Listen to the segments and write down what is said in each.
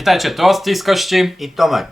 Witajcie, tu Osti z Kości. I Tomek.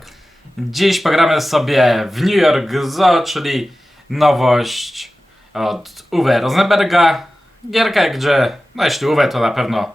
Dziś pogramy sobie w New York Zoo, czyli nowość od Uwe Rosenberga. Gierkę, gdzie, no jeśli Uwe, to na pewno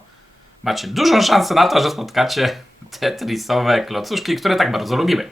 macie dużą szansę na to, że spotkacie tetrisowe klocuszki, które tak bardzo lubimy.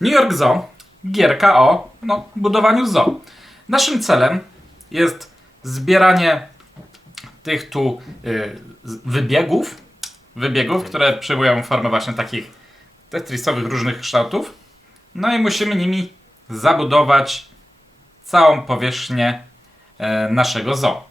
New York Zoo, gierka o no, budowaniu zoo. Naszym celem jest zbieranie tych tu y, wybiegów, wybiegów, które przyjmują formę właśnie takich tetrisowych różnych kształtów. No i musimy nimi zabudować całą powierzchnię e, naszego zoo.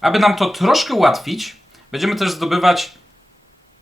Aby nam to troszkę ułatwić, będziemy też zdobywać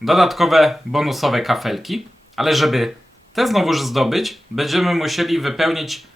dodatkowe bonusowe kafelki, ale żeby te znowuż zdobyć, będziemy musieli wypełnić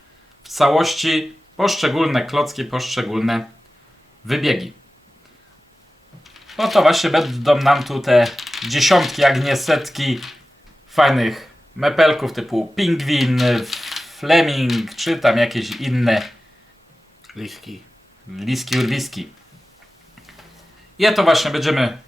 w całości poszczególne klocki, poszczególne wybiegi. No to właśnie będą nam tu te dziesiątki, jak nie setki fajnych mepelków typu pingwin, fleming, czy tam jakieś inne Liski. liski urwiski. Je to właśnie będziemy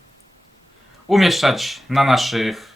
umieszczać na naszych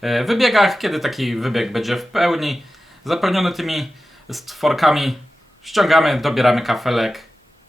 e, wybiegach, kiedy taki wybieg będzie w pełni zapełniony tymi stworkami. Ściągamy, dobieramy kafelek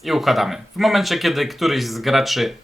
i układamy. W momencie, kiedy któryś z graczy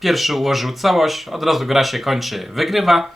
pierwszy ułożył całość, od razu gra się kończy, wygrywa.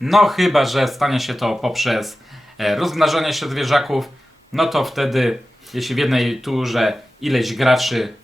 No chyba, że stanie się to poprzez e, rozmnażanie się zwierzaków, no to wtedy, jeśli w jednej turze ileś graczy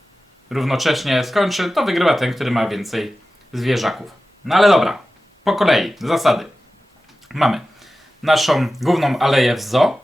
równocześnie skończy, to wygrywa ten, który ma więcej zwierzaków. No ale dobra, po kolei, zasady. Mamy naszą główną aleję w zoo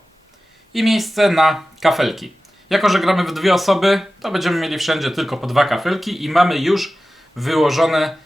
i miejsce na kafelki. Jako, że gramy w dwie osoby, to będziemy mieli wszędzie tylko po dwa kafelki i mamy już wyłożone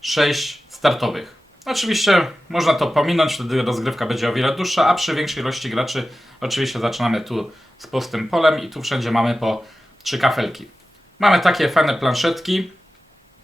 sześć startowych. Oczywiście można to pominąć, wtedy rozgrywka będzie o wiele dłuższa, a przy większej ilości graczy oczywiście zaczynamy tu z pustym polem i tu wszędzie mamy po trzy kafelki. Mamy takie fajne planszetki.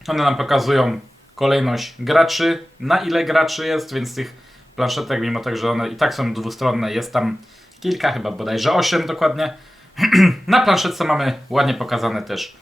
One nam pokazują kolejność graczy, na ile graczy jest, więc tych planszetek, mimo tego, że one i tak są dwustronne, jest tam kilka, chyba bodajże 8 dokładnie. na planszetce mamy ładnie pokazane też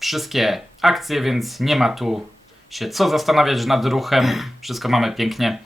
wszystkie akcje, więc nie ma tu się co zastanawiać nad ruchem. Wszystko mamy pięknie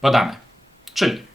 podane. Czyli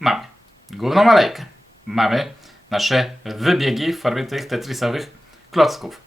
mamy główną alejkę, mamy nasze wybiegi w formie tych tetrisowych klocków.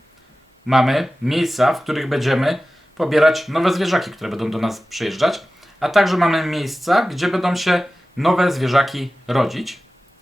Mamy miejsca, w których będziemy pobierać nowe zwierzaki, które będą do nas przyjeżdżać, a także mamy miejsca, gdzie będą się nowe zwierzaki rodzić.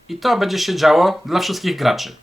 I to będzie się działo dla wszystkich graczy.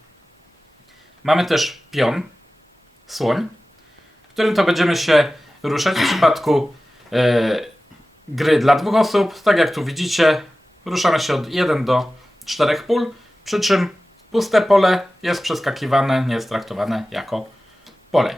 Mamy też pion, słoń, w którym to będziemy się ruszać w przypadku e, gry dla dwóch osób. Tak jak tu widzicie, ruszamy się od 1 do 4 pól, przy czym puste pole jest przeskakiwane, nie jest traktowane jako pole.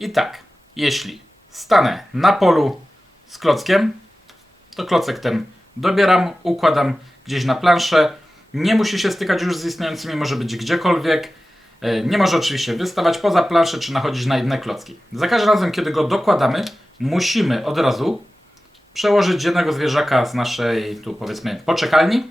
I tak, jeśli stanę na polu z klockiem, to klocek ten dobieram, układam gdzieś na planszę. Nie musi się stykać już z istniejącymi, może być gdziekolwiek. E, Nie może oczywiście wystawać poza planszę czy nachodzić na inne klocki. Za każdym razem, kiedy go dokładamy, musimy od razu przełożyć jednego zwierzaka z naszej, tu powiedzmy, poczekalni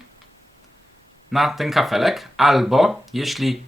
na ten kafelek, albo jeśli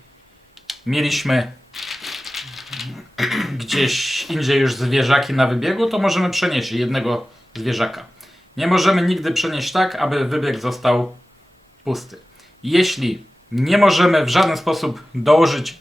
mieliśmy gdzieś indziej już zwierzaki na wybiegu, to możemy przenieść jednego zwierzaka. Nie możemy nigdy przenieść tak, aby wybieg został pusty. Jeśli nie możemy w żaden sposób dołożyć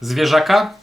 zwierzaka,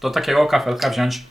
to takiego kafelka wziąć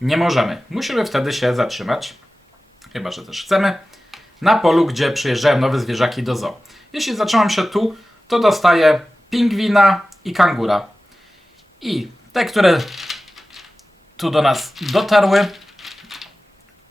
nie możemy. Musimy wtedy się zatrzymać, chyba że też chcemy, na polu, gdzie przyjeżdżają nowe zwierzaki do zoo. Jeśli zatrzymam się tu, to dostaję pingwina i kangura. I te, które tu do nas dotarły,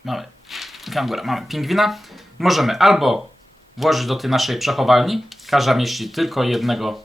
mamy kangura, mamy pingwina, możemy albo włożyć do tej naszej przechowalni, każda mieści tylko jednego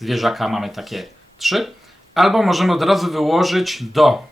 zwierzaka, mamy takie trzy, albo możemy od razu wyłożyć do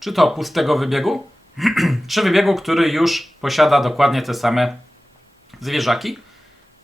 czy to pustego wybiegu, czy wybiegu, który już posiada dokładnie te same zwierzaki.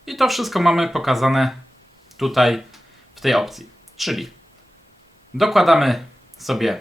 I to wszystko mamy pokazane tutaj w tej opcji. Czyli dokładamy sobie,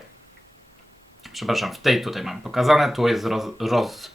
przepraszam, w tej tutaj mamy pokazane, tu jest roz, roz,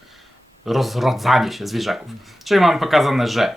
rozrodzanie się zwierzaków. Czyli mamy pokazane, że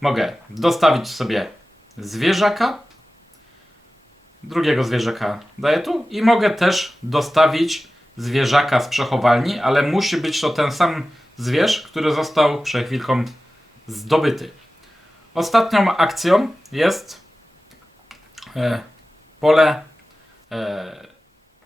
mogę dostawić sobie zwierzaka, drugiego zwierzaka daję tu i mogę też dostawić zwierzaka z przechowalni, ale musi być to ten sam zwierz, który został przed chwilką zdobyty. Ostatnią akcją jest e, pole, e,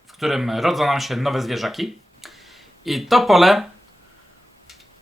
w którym rodzą nam się nowe zwierzaki. I to pole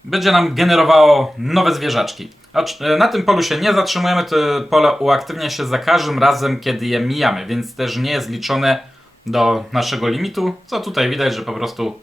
będzie nam generowało nowe zwierzaczki. Acz- e, Na tym polu się nie zatrzymujemy, to pole uaktywnia się za każdym razem, kiedy je mijamy, więc też nie jest liczone do naszego limitu, co tutaj widać, że po prostu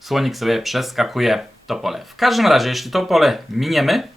słonik sobie przeskakuje to pole. W każdym razie, jeśli to pole miniemy,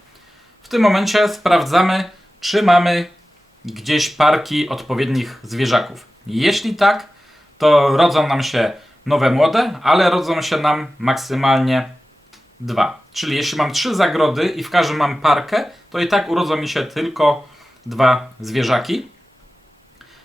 w tym momencie sprawdzamy, czy mamy gdzieś parki odpowiednich zwierzaków. Jeśli tak, to rodzą nam się nowe młode, ale rodzą się nam maksymalnie dwa. Czyli jeśli mam trzy zagrody i w każdym mam parkę, to i tak urodzą mi się tylko dwa zwierzaki.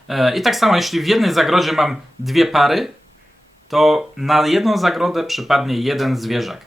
E, I tak samo, jeśli w jednej zagrodzie mam dwie pary, to na jedną zagrodę przypadnie jeden zwierzak.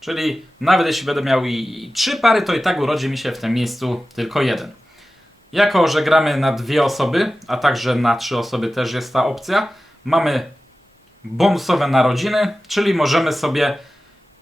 Czyli nawet jeśli będę miał i, i trzy pary, to i tak urodzi mi się w tym miejscu tylko jeden. Jako, że gramy na dwie osoby, a także na trzy osoby też jest ta opcja, mamy bonusowe narodziny, czyli możemy sobie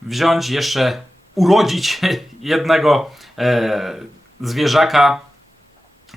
wziąć jeszcze, urodzić jednego e, zwierzaka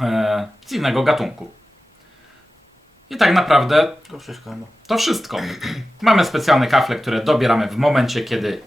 e, z innego gatunku. I tak naprawdę To wszystko chyba. to wszystko. Mamy specjalne kafle, które dobieramy w momencie, kiedy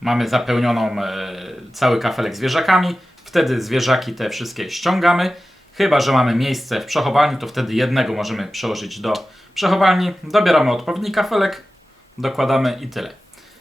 mamy zapełnioną e, cały kafelek zwierzakami. Wtedy zwierzaki te wszystkie ściągamy. Chyba, że mamy miejsce w przechowalni, to wtedy jednego możemy przełożyć do przechowalni. Dobieramy odpowiedni kafelek, dokładamy i tyle.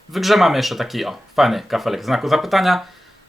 W grze mamy jeszcze taki o, fajny kafelek znaku zapytania.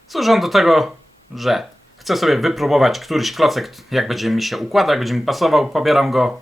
Służy on do tego, że chcę sobie wypróbować któryś klocek, jak będzie mi się układał, jak będzie mi pasował, pobieram go,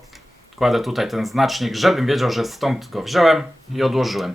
kładę tutaj ten znacznik, żebym wiedział, że stąd go wziąłem i odłożyłem.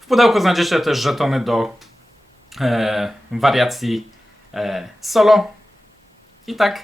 W pudełku znajdziecie też żetony do e, wariacji e, solo. I tak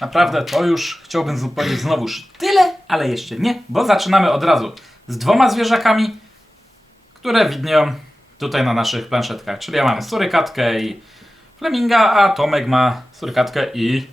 naprawdę to już chciałbym powiedzieć znowuż tyle, ale jeszcze nie, bo zaczynamy od razu z dwoma zwierzakami, które widnieją tutaj na naszych planszetkach. Czyli ja mam surykatkę i fleminga, a Tomek ma surykatkę i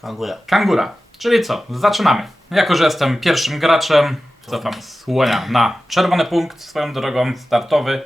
Kangura. Kangura. Czyli co? Zaczynamy. Jako, że jestem pierwszym graczem, cofam słonia na czerwony punkt swoją drogą startowy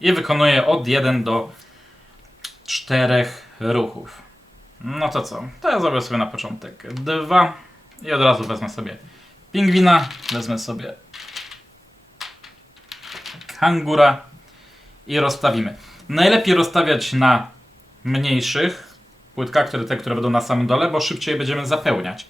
i wykonuję od 1 do 4 ruchów. No to co? To ja zrobię sobie na początek dwa i od razu wezmę sobie pingwina, wezmę sobie kangura i rozstawimy. Najlepiej rozstawiać na mniejszych płytkach, które te, które będą na samym dole, bo szybciej będziemy zapełniać.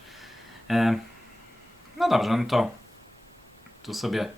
E, no dobrze, no to tu sobie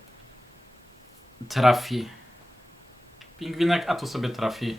trafi pingwinek, a tu sobie trafi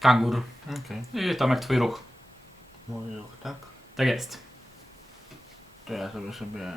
kangur. Okej. I Tomek, twój ruch. Mój ruch, tak? Tak jest. To ja zrobię sobie...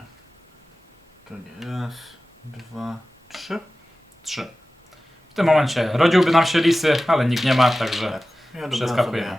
To nie. Raz, dwa, trzy. Trzy. W tym momencie rodziłby nam się lisy, ale nikt nie ma, także Tak. Ja dobrałem przeskakujemy.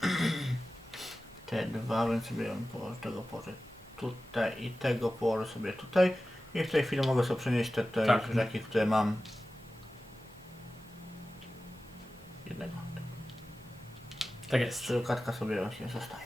sobie te dwa, więc sobie ją położę, tego położę tutaj i tego położę sobie tutaj. I w tej chwili mogę sobie przenieść te, te Tak. zwierzaki, które mam. Jednego. Tak jest. Surkatka sobie właśnie zostaje.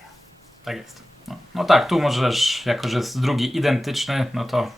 Tak jest. No, no tak, tu możesz, jako że jest drugi identyczny, no to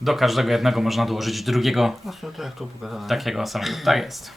do każdego jednego można dołożyć drugiego Właśnie to jak tu pokazane. takiego samego. Tak jest.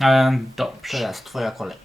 E, dobrze. Teraz twoja kolej.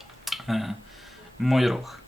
E, mój ruch.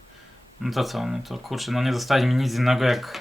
No to co? No to kurczę, no nie zostaje mi nic innego jak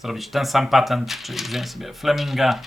zrobić ten sam patent, czyli wziąć sobie Fleminga,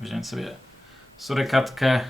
wziąć sobie surykatkę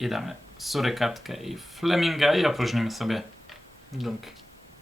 i damy surykatkę i Fleminga i opróżnimy sobie Dumki.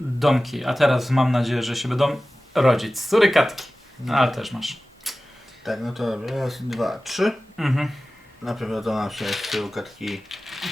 domki. A teraz mam nadzieję, że się będą rodzić surykatki. No, ale też masz. Tak, no to robię. Raz, dwa, trzy. Mhm. Najpierw rodzą nam się surkatki,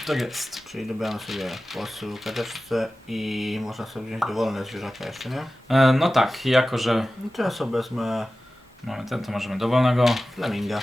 Tak jest. czyli dobieramy sobie po surkateczce i można sobie wziąć dowolne zwierzaka jeszcze, nie? E, no tak, jako że No to ja sobie wezmę mamy ten, to możemy dowolnego. flaminga.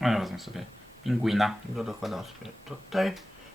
A ja wezmę sobie pingwina. Go dokładam sobie tutaj.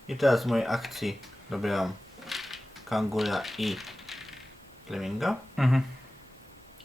I teraz z mojej akcji dobieram kangura i flaminga. Mhm.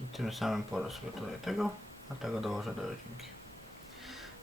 I tym samym sobie tutaj tego, a tego dołożę do rodzinki.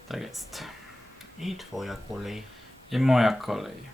Tak jest. I twoja kolej. I moja kolej.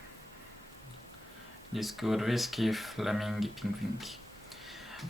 Dziski, urwiski, flemingi, pingwinki.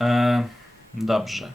E, dobrze.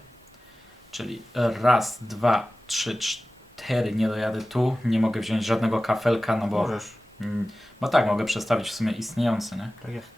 Czyli raz, dwa, trzy, cztery. Nie dojadę tu. Nie mogę wziąć żadnego kafelka, no bo Możesz. Mm, Bo tak, mogę przestawić w sumie istniejące, nie? Tak jest.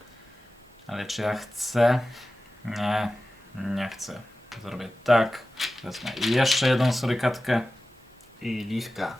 Ale czy ja chcę? Nie, nie chcę. Zrobię tak. Wezmę jeszcze jedną surykatkę. I liska.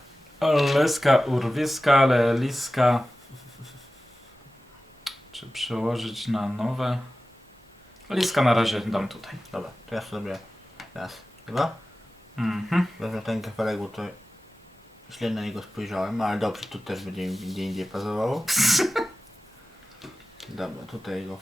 Liska, urwiska, ale liska. Czy przełożyć na nowe? Liska na razie dam tutaj. Dobra, to ja sobie raz, dwa. Mhm. Wezmę ten kafelek, bo to źle na niego spojrzałem, ale dobrze, tu też będzie mi gdzie indziej pasowało. Dobra, tutaj go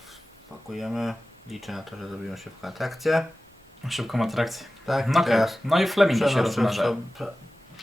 wpakujemy. Liczę na to, że zrobią szybką atrakcję. Szybką atrakcję. Tak, No, teraz no i Fleming się rozmnaża.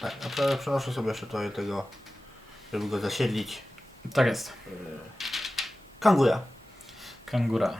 tak, a przenoszę sobie jeszcze trochę tego, żeby go zasiedlić. Tak jest. Yy, kangura. Kangura.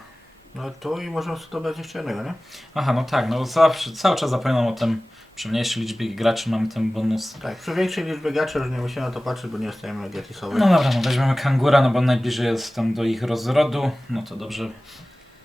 No tu i możemy sobie dobrać jeszcze jednego, nie? Aha, no tak, no zawsze, cały czas zapominam o tym. Przy mniejszej liczbie graczy mamy ten bonus. Tak, przy większej liczbie graczy już nie musimy na to patrzeć, bo nie dostajemy gratisowych. No dobra, no weźmiemy kangura, no bo najbliżej jest tam do ich rozrodu. No to dobrze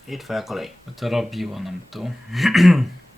I twoja kolej. to robiło nam tu.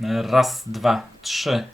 Raz, dwa, trzy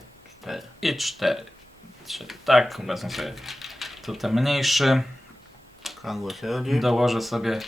Cztery. i cztery. Czyli tak, wezmę sobie tu ten mniejszy. Się rodzi. Dołożę sobie Ja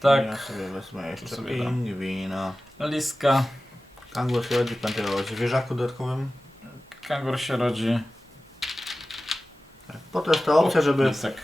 tak, sobie wezmę jeszcze sobie dam. pingwina. liska. Kangur się rodzi, pamiętaj o zwierzaku dodatkowym. Kangur się rodzi. Tak. Po to jest ta opcja, żeby Lisek.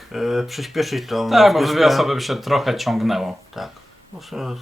y, przyspieszyć tą Tak, bo dwie osoby by się trochę ciągnęło. Tak. Muszę...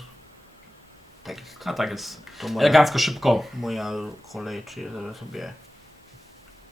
Tak jest. A tak jest. To moja, Elegancko, szybko. moja kolej, czyli zrobię sobie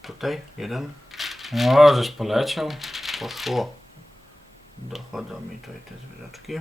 tutaj jeden. O, żeś poleciał. Poszło. Dochodzą mi tutaj te zwierzaczki.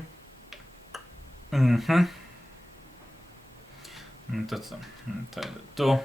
Mhm. No to co? No To tu.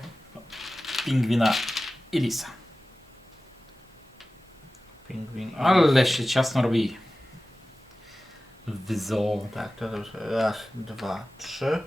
Pingwina i lisa. Pingwin. i- Ale się ciasno robi. W zoo. Tak, to sobie raz, dwa, trzy.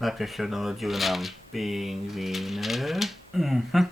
Najpierw się narodziły nam pingwiny. Mhm.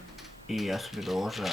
I ja sobie dołożę...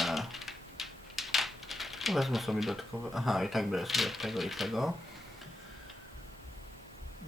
Wezmę sobie dodatkowe... Aha, i tak będę sobie tego i tego.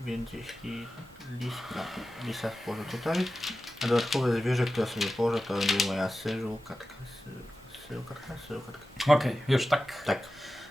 Więc jeśli liska, lisa położę tutaj, a dodatkowe zwierzę, które sobie położę, to będzie moja syrukatka. Syru- Syrukatka? Syrukatka. Okej, już tak. Tak.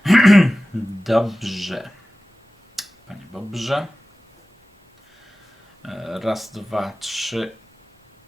Dobrze. Panie Bobrze. E, Raz, dwa, trzy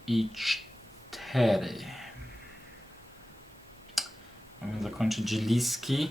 i cztery. Mogę zakończyć liski.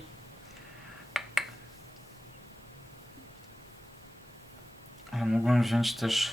Ale mogłem wziąć też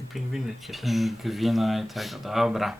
I pingwiny cię też. pingwina i tego. Dobra.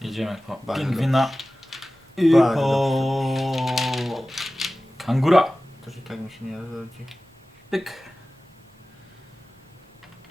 Jedziemy po Bardzo pingwina i Bardzo po kangura. Też i tak mi się nie rodzi. Pyk.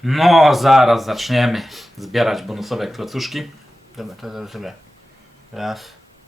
No, zaraz zaczniemy zbierać bonusowe klocuszki. Dobra, to zrobię raz,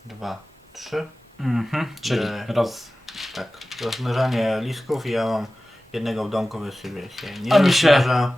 dwa, trzy. Mhm. Czyli Że- roz... Tak, rozmnażanie lisków i ja mam jednego w domku, więc sobie się nie A mi się- rozmnaża.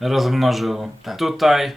rozmnożył Tak. tutaj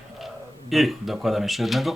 i dokładam jeszcze jednego.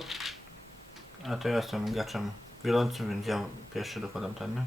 A to ja jestem graczem wiodącym, więc ja pierwszy dokładam ten, nie?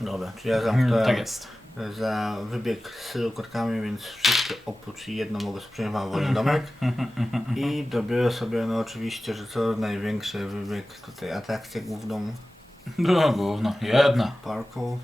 Dobra, czy ja zamknąłem tak jest. za wybieg z kotkami, więc wszystkie oprócz jedno mogę przyjąć mam wolny Mhm. domek. I dobiorę sobie, no oczywiście, że co największy wybieg, tutaj atrakcję główną No gówno, jedna. parku.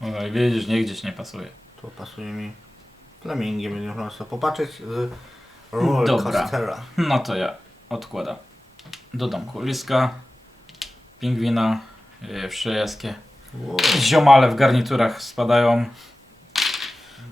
Oj, widzisz, nigdzie ci nie pasuje. Tu pasuje mi flamingiem, będzie można sobie popatrzeć z Dobra. rollercoastera. No to ja odkładam do domku liska, pingwina, yy, wszystkie Wow. ziomale w garniturach spadają.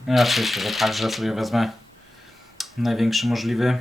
No ja oczywiście, że także sobie wezmę największy możliwy.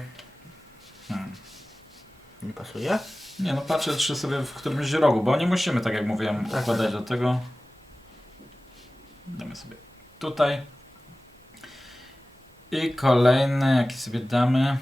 Hmm. Nie pasuje? Nie no, patrzę czy sobie w którymś rogu, bo nie musimy, tak jak mówiłem, Tak, układać tak. do tego. Damy sobie tutaj. I kolejny, jaki sobie damy.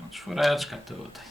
No czwóreczka tutaj.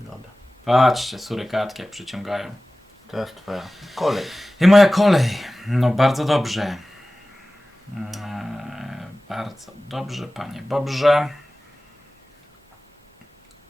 Dobra. Patrzcie, surykatki jak przyciągają. Teraz twoja kolej. I moja kolej. No bardzo dobrze. Eee, bardzo dobrze, panie Bobrze.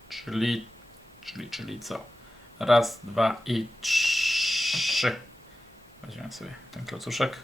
Czyli, czyli, czyli co? Raz, dwa i trzy. Weźmiemy sobie ten klocuszek.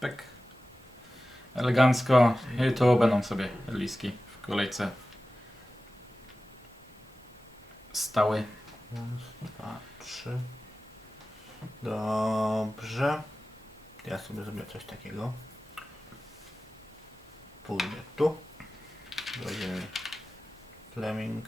Pyk. Elegancko. I tu będą sobie liski w kolejce. Stały. Raz, dwa, trzy. Dobrze. Ja sobie zrobię coś takiego. Pójdę tu. Weźmiemy Fleming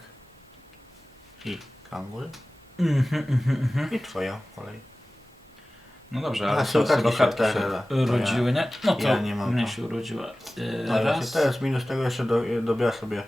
i Kangur. Mhm, mhm, mhm. I twoja kolej. No dobrze, A, ale są co, kartki lokatki się- się urodziły, nie? No to Ja nie mam mnie to. się urodziła. Yy, No, raz. się teraz minus tego jeszcze do, dobiera sobie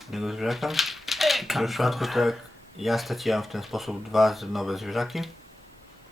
jednego zwierzaka. Ej, W kangur. przypadku tak ja straciłem w ten sposób dwa nowe zwierzaki.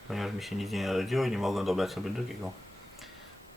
Ponieważ mi się nic nie narodziło i nie mogłem dobrać sobie drugiego.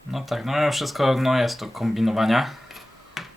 No tak, no wszystko no jest to kombinowania.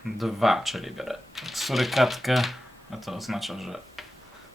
Dwa, czyli biorę surykatkę, a to oznacza, że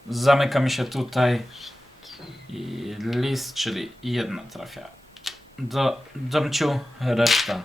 zamyka mi się tutaj i list, czyli jedna trafia do domciu, reszta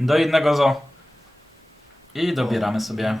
do innego zo i dobieramy sobie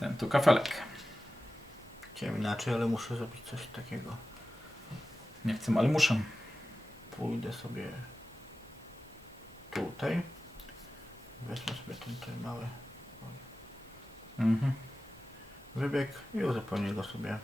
ten tu kafelek. Chciałem inaczej, ale muszę zrobić coś takiego. Nie chcę, ale muszę. Pójdę sobie tutaj. Wezmę sobie ten tutaj mały Mhm. wybieg i uzupełnię go sobie.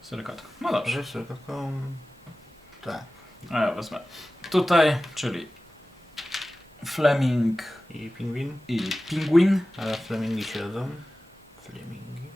Surykatką. No dobrze. Sobie taką... Tak. A ja wezmę tutaj, czyli Fleming I pingwin. i Pingwin. Ale flamingi się rodzą. Flamingi.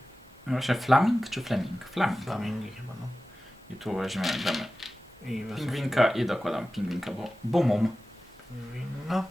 No Właśnie Flaming czy Fleming? Flaming. Flamingi chyba no. I tu weźmiemy, damy I wezmę pingwinka i dokładam pingwinka, bo bumum. Pingwina.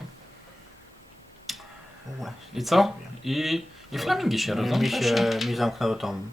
Właśnie. I co? I, i flamingi się rodzą. Mi też. się, mi zamknęło tą...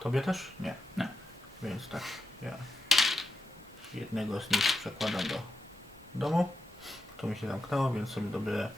Tobie też? Nie. Nie. Więc tak, ja jednego z nich przekładam do domu. To mi się zamknęło, więc sobie dobiorę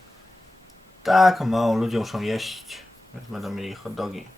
tak mało. Ludzie muszą jeść, więc będą mieli hot dogi.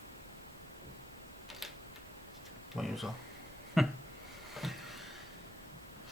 Moim zo.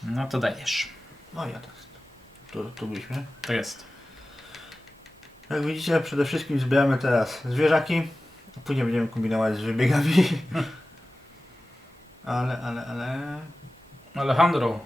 No to dajesz. No ja teraz. Tu, tu byliśmy. To jest. Jak widzicie, przede wszystkim zbieramy teraz zwierzaki. a Później będziemy kombinować z wybiegami. Ale, ale, ale... Alejandro.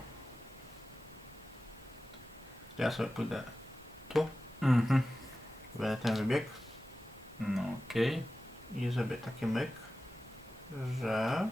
Ja sobie pójdę, Mhm. będę ten wybieg No okej. i zrobię taki myk, że...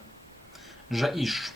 Że iż.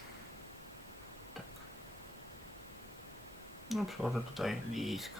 No przełożę tutaj lisk.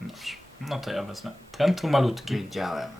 Dobrze. No to ja wezmę ten tu malutki. Wiedziałem.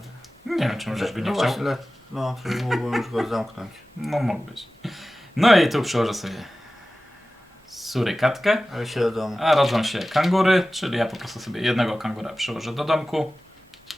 Nie wiem, czemu żeś go nie no chciał. właśnie, le... no przecież mógłbym już go zamknąć. No mógłbyś. No i tu przyłożę sobie surykatkę. Ale się. A rodzą się kangury, czyli ja po prostu sobie jednego kangura przyłożę do domku,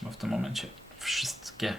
bo w tym momencie wszystkie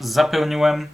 zapełniłem.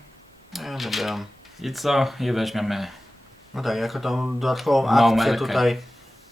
No. I co? I weźmiemy. No tak, jako tą dodatkową Małą akcję elkę. tutaj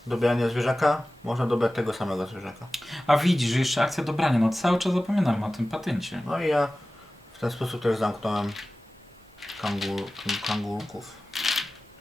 dobierania zwierzaka, można dobrać tego samego zwierzaka. A widzisz, jeszcze akcja dobrania, no cały czas zapominam o tym patencie. No i ja w ten sposób też zamknąłem kangur, kangurków.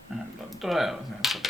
No to ja wezmę sobie.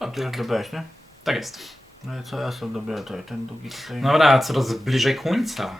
O, Ty już dobrałeś, nie? tak jest. No i co ja sobie dobiorę tutaj, ten długi tutaj. Dobra, coraz bliżej końca.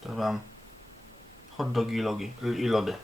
To mam hot dogi i logi, i lody.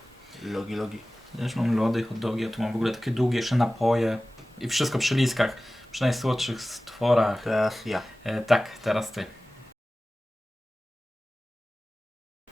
Logi, logi. Ja już mam lody, hot dogi, a tu mam w ogóle takie długie jeszcze napoje. I wszystko przy liskach, przy najsłodszych stworach. Teraz ja. E, tak, teraz ty.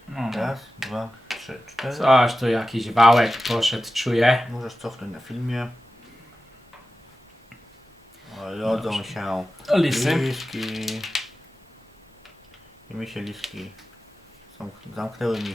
No. Raz, dwa, trzy, cztery. Coś tu jakiś wałek poszedł, czuję. Możesz cofnąć na filmie. Dobrze. się Lisy. liski. I mi się liski zamk- zamknęły mi.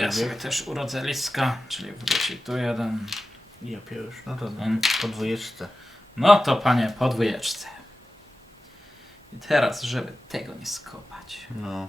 Ja sobie też urodzę liska, czyli wróci tu jeden. I ja pierwszy. No to Mm. po dwójeczce. No to panie, po dwójeczce. I teraz, żeby tego nie skopać. No.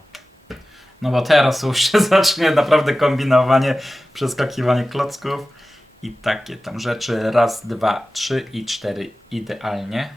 No bo teraz już się zacznie naprawdę kombinowanie, przeskakiwanie klocków i takie tam rzeczy. Raz, dwa, trzy i cztery idealnie.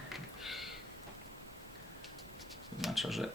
To znaczy, że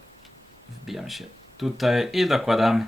wbijamy się tutaj i dokładamy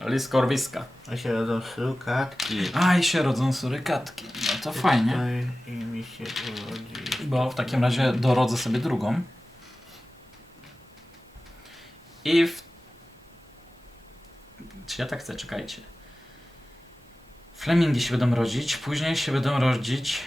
liskorwiska. A się rodzą surykatki. A i się rodzą surykatki. No to fajnie. Tutaj I mi się urodzi. Bo w takim razie dorodzę sobie drugą. I w... Czy ja tak chcę? Czekajcie. Flemingi się będą rodzić, później się będą rodzić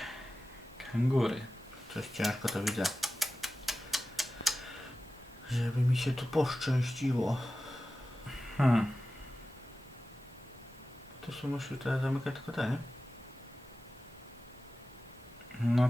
kangury. Coś ciężko to widzę. Żeby mi się tu poszczęściło. Hmm. To się musi teraz zamykać tylko te, nie? No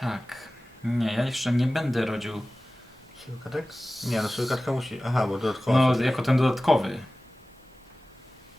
tak. Nie, ja jeszcze nie będę rodził. Siłkatek? Nie, no siłkatka musi. Aha, bo dodatkowo. No, jako ten dodatkowy.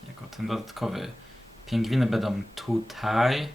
Jako ten dodatkowy. Pingwiny będą tutaj.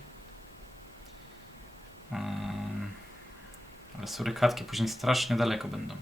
Um, ale surykatki później strasznie daleko będą.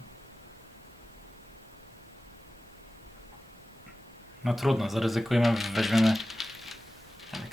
No trudno, zaryzykujemy, weźmiemy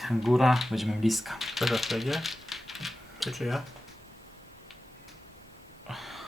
kangura, weźmiemy liska. Kto teraz przejdzie? Ty czy ja?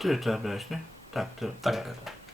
Ty teraz byłeś, nie? Tak, ty. Tak. Ja,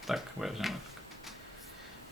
Tak, weźmiemy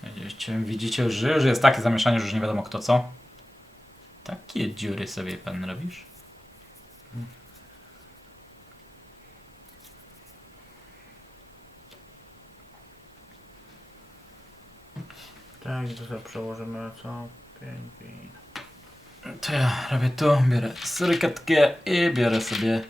tak. Widzicie, widzicie, że już jest takie zamieszanie, że już nie wiadomo kto co. Takie dziury sobie pan robisz? Tak, to sobie przełożymy co? Pingwin. To ja robię tu, biorę surykatkę i biorę sobie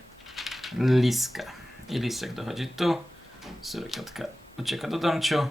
liska. I lisek dochodzi tu, surykatka ucieka do domciu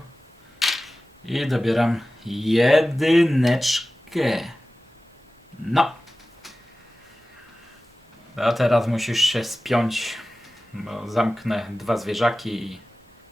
i dobieram jedyneczkę. No. A teraz musisz się spiąć, bo zamknę dwa zwierzaki i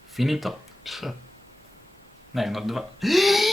finito. Trzy. Nie, no dwa.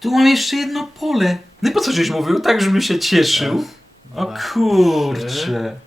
Tu mam jeszcze jedno pole. No i po co żeś mówił? Tak, żebym się cieszył. O Dwa, kurcze.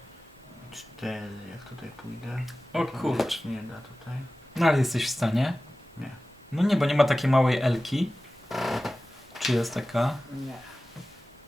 Cztery, jak tutaj pójdę. O To kurcze. Nie da tutaj. No ale jesteś w stanie? Nie. No nie, bo nie ma takiej małej Elki. Czy jest taka? Nie.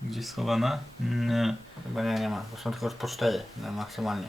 Gdzieś schowana? Nie. Chyba nie, nie ma, bo są tylko po cztery, no, maksymalnie.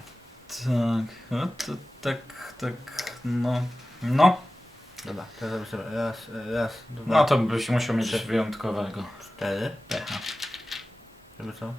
Tak, no to tak, tak, no. No, Dobra, zrobię sobie raz, raz, dwa, no to byś musiał mieć Trzy. wyjątkowego cztery. pecha. Żeby co?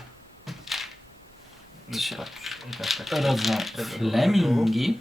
To się patrz, i tak, tak. Rodzą Tego flemingi.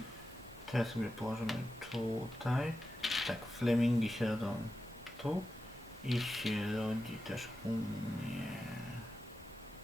Teraz sobie położymy tutaj. Tak, flemingi się rodzą tu. I się rodzi też u mnie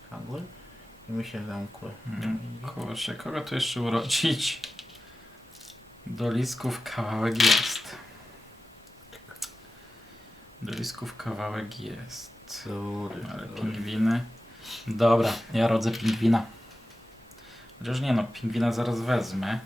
kangur. I mi się zamkły. Mm, Kurczę, kogo tu jeszcze urodzić? Do lisków kawałek jest. Do lisków kawałek jest. Cudy, Ale cudy. pingwiny. Dobra, ja rodzę pingwina. Chociaż nie no, pingwina zaraz wezmę.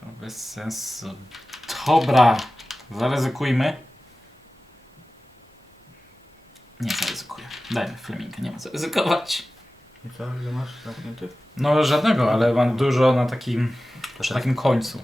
To bez sensu. Dobra, zaryzykujmy. Nie zaryzykuję. Dajmy fleminga, nie ma co ryzykować. I co, ile masz zamkniętych? No żadnego, ale mam dużo na takim, takim końcu.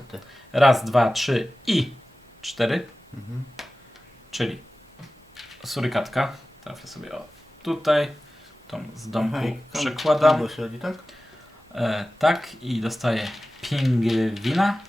Raz, dwa, trzy i cztery. Mhm. Czyli surykatka. Trafię sobie o tutaj. Tą z domku Aha, i przekładam. rodzi, tak? E, tak i dostaję pingwina.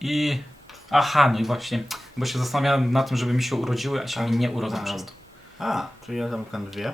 I... Aha, no i właśnie, bo się zastanawiałem na tym, żeby mi się urodziły, a się mi nie urodzą A. przez to. A, czyli ja zamykam dwie.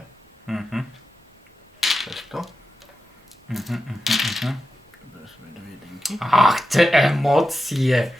Mhm, To jest to. mhm, mhm, mhm. Sobie dwie jedynki. Ach, te emocje!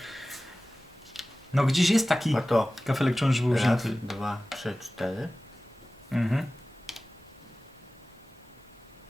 No gdzieś jest taki A to kafelek książ był raz, wzięty. dwa, trzy, cztery. Mhm.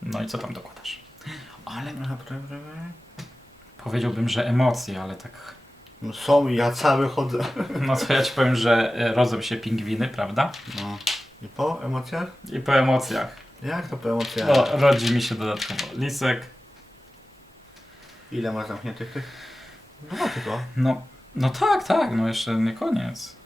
No i co tam dokładasz? Ale Aha, powiedziałbym, że emocje, ale tak. No są i ja cały chodzę. No to ja ci powiem, że e, rodzą się pingwiny, prawda? No. I po emocjach? I po emocjach. Jak to po emocjach? No, rodzi mi się dodatkowo lisek. Ile masz zamkniętych tych? Dwa tylko. No, no tak, tak, no jeszcze nie koniec.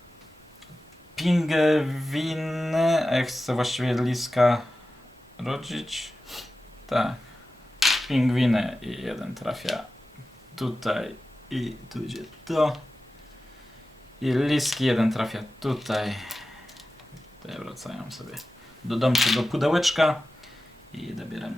Pingwiny, a jak chcę właściwie liska rodzić? Tak. Pingwiny i jeden trafia tutaj i tu idzie to. I liski jeden trafia tutaj. Tutaj wracają sobie do domku, do pudełeczka i dobieram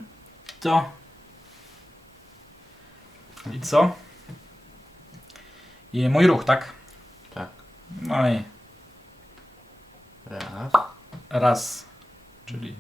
to. I co? I mój ruch, tak? Tak. No i Raz. raz, czyli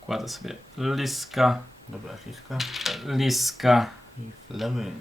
kładę sobie liska, Dobra, śliska. liska I fleming.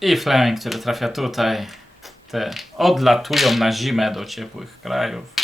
i fleming, który trafia tutaj. Te odlatują na zimę do ciepłych krajów.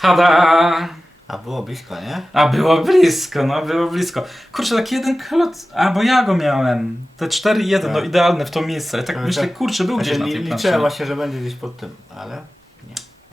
Tada! A było blisko, nie? A było blisko, no było blisko. Kurczę, taki jeden klot, a bo ja go miałem. Te 4 i 1, no Tak. idealne w to miejsce. Ja tak Ale myślę, tak- kurczę, był gdzieś Znaczy, na li- tej liczyłem planszy. właśnie, że będzie gdzieś pod tym, ale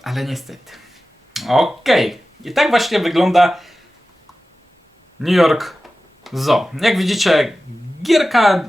Ale niestety. Okej. I tak właśnie wygląda New York Zoo. Jak widzicie, gierka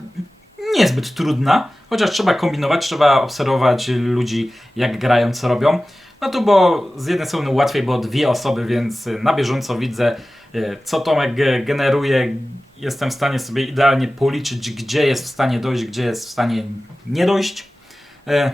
niezbyt trudna, chociaż trzeba kombinować, trzeba obserwować ludzi, jak grają, co robią. No tu bo z jednej strony łatwiej, bo dwie osoby, więc na bieżąco widzę, e, co Tomek ge- generuje. Jestem w stanie sobie idealnie policzyć, gdzie jest w stanie dojść, gdzie jest w stanie nie dojść.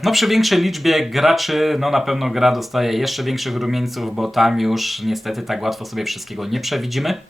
No przy większej liczbie graczy, no na pewno gra dostaje jeszcze większych rumieńców, bo tam już niestety tak łatwo sobie wszystkiego nie przewidzimy.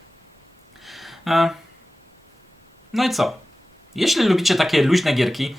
No i co? Jeśli lubicie takie luźne gierki,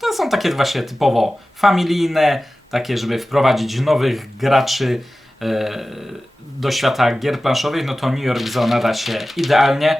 to są takie właśnie typowo familijne, takie, żeby wprowadzić nowych graczy e, do świata gier planszowych, no to New York Zoo nada się idealnie.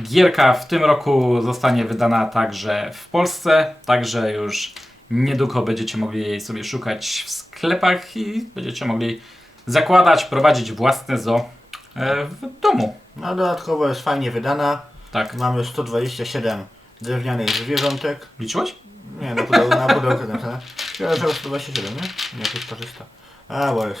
Gierka w tym roku zostanie wydana także w Polsce, także już niedługo będziecie mogli jej sobie szukać w sklepach i będziecie mogli zakładać, prowadzić własne zoo e, w domu. no dodatkowo jest fajnie wydana. Tak. Mamy 127 drewnianych zwierzątek. Liczyłeś? Nie, na pudełku, na napisane. Ja czego 127, nie? Nie, jakieś parzysta. A, bo jest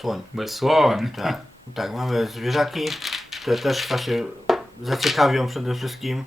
słoń. Bo jest słoń. Tak, tak, mamy zwierzaki, które też właśnie zaciekawią przede wszystkim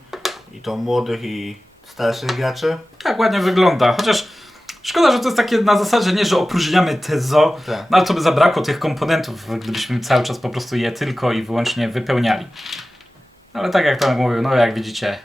i to młodych i starszych graczy. Tak ładnie wygląda. Chociaż szkoda, że to jest takie na zasadzie nie, że opróżniamy te zoo, Tak. no ale to by zabrakło tych komponentów, gdybyśmy cały czas po prostu je tylko i wyłącznie wypełniali. Ale tak jak Tomek mówił, no jak widzicie,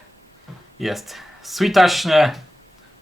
jest switaśnie,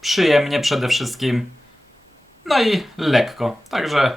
przyjemnie przede wszystkim, no i lekko. Także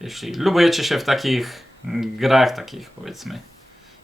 jeśli lubujecie się w takich grach, takich powiedzmy,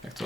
jak to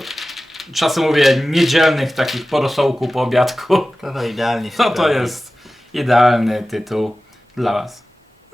czasem mówię, niedzielnych, takich po rosołku, po obiadku, To to idealnie to to sprawdzi. jest idealny tytuł dla Was.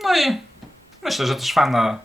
No i myślę, że też fajna,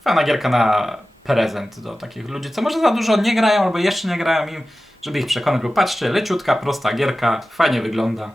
fajna gierka na prezent do takich ludzi, co może za dużo nie grają albo jeszcze nie grają im, żeby ich przekonać, bo patrzcie, leciutka, prosta gierka, fajnie wygląda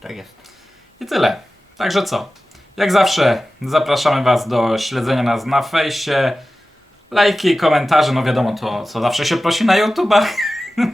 Tak jest. i tyle. Także co? Jak zawsze zapraszamy Was do śledzenia nas na fejsie, lajki, komentarze, no wiadomo to, co zawsze się prosi na YouTubach.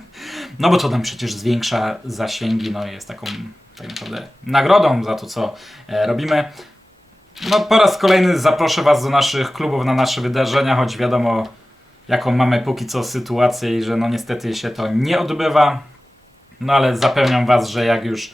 No bo to nam przecież zwiększa zasięgi, no jest taką tak naprawdę nagrodą za to, co e, robimy. No po raz kolejny zaproszę Was do naszych klubów na nasze wydarzenia, choć wiadomo jaką mamy póki co sytuację i że no niestety się to nie odbywa. No ale zapewniam Was, że jak już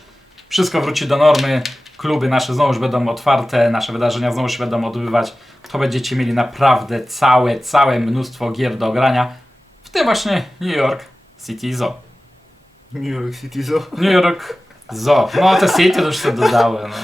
wszystko wróci do normy, kluby nasze znowu już będą otwarte, nasze wydarzenia znowu się będą odbywać, to będziecie mieli naprawdę całe, całe mnóstwo gier do grania, w tym właśnie New York City Zoo. New York City Zoo. New York Zoo. No te City to już się dodały. No.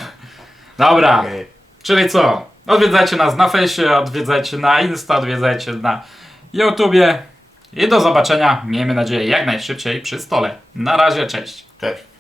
Dobra, Okej. czyli co? Odwiedzajcie nas na fejsie, odwiedzajcie na Insta, odwiedzajcie na YouTubie i do zobaczenia, miejmy nadzieję, jak najszybciej przy stole. Na razie, cześć. Cześć.